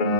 Moving,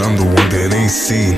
I'm the one that ain't seen.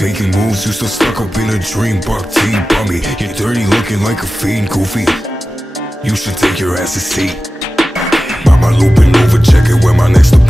Making moves, you still stuck up in a dream. Buck T, bummy. You're dirty looking like a fiend, goofy. You should take your ass a seat. Mama looping over, checking where my next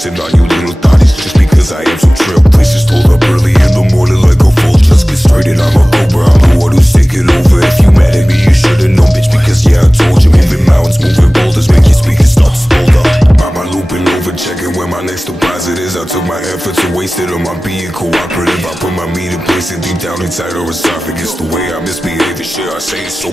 flexing on you little thotties just because I am so trill. Places told up early in the morning like a full just get and I'm a cobra. I'm the one who's taking over. If you mad at me, you should've known, bitch, because yeah, I told you. Moving mountains, moving boulders, make your speakers start to hold up. Mama looping over, checking where my next deposit is. I took my efforts and wasted them on being cooperative. I put my meat in place and deep down inside our esophagus. The way I misbehave and shit I say is so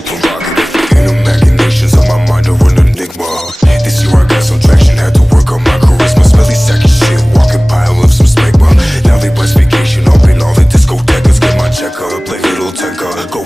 provocative.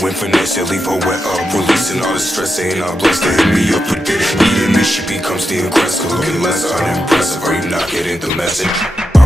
Tenka. Go in finesse, and leave her wet up. Releasing all the stress, saying I'm blessed to hit me up with it. Eating me, she becomes the aggressor. Looking less unimpressive, are you not getting the message?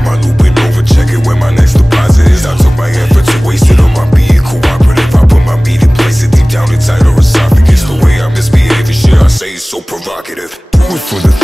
I'm looping over, checking where my next deposit is. I took my efforts and wasted them on my being cooperative. I put my meat in place and deep down inside her esophagus. The way I misbehave and shit I say is so provocative. Do it for the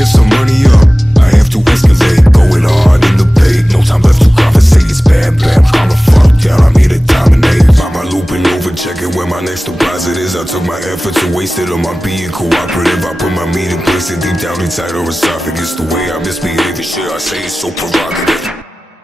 get some money up. I have to escalate, going hard in the bait. No time left to conversate, it's bam, bam. I'm a fuck down, I'm here to dominate. Mama looping over, checking where my next deposit is. I took my efforts and wasted them on my being cooperative. I put my meat in place and deep down inside our esophagus. The way I misbehave and shit I say is so provocative.